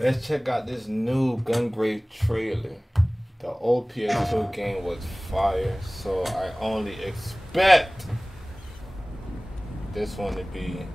Let's check out this new Gungrave trailer. The old PS2 game was fire, so I only expect this one to be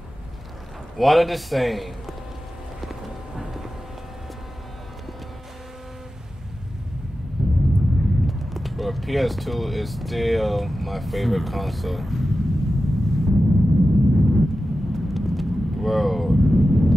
one of the same. But PS2 is still my favorite console. Bro,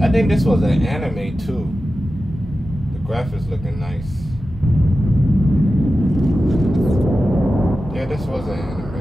I think this was an anime too. Graphics looking nice. Yeah, this was an anime.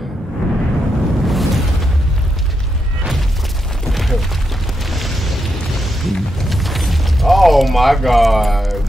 oh my god.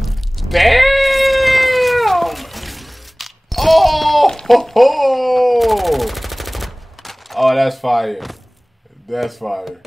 Damn! Oh! Ho, ho! Oh, that's fire. That's fire.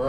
こ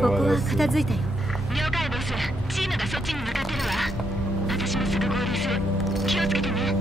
こは.片付いたよ了解ボスチームがそっちに向かってるわ私もすぐ合流する気をつけてね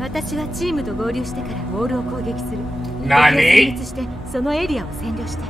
私はチームと合流してからウォールを攻撃する何してそのエリアを占領して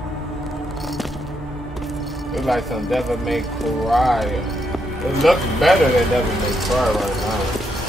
It's like some Devil May Cry. It looks better than Devil May Cry right now.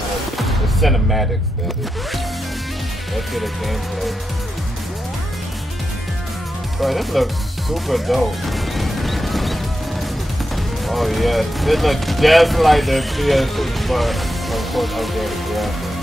Like, the cinematics, that is. Let's get a gameplay. Bro, this looks super dope. Oh yeah, this looks just like the PS2, but of course I'm upgraded graphics.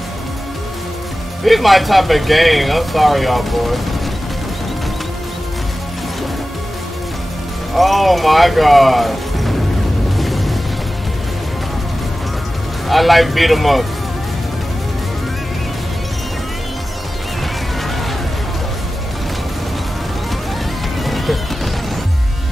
This is my type of game. I'm sorry, y'all boys. Oh my god. I like beat 'em up.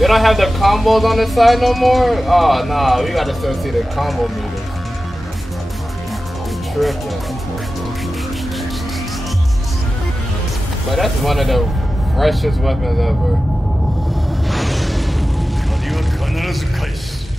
They don't have the combos on the side no more? Oh, nah, we gotta still see the combo meters. I'm tripping. But that's one of the freshest weapons ever.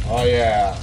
Oh, yeah.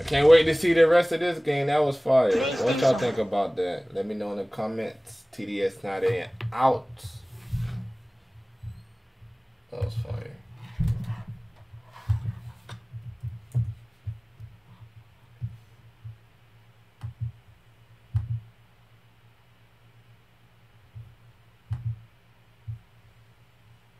I can't wait to see the rest of this game. That was fire. What y'all think about that? Let me know in the comments. TDS 9 out. That was fire.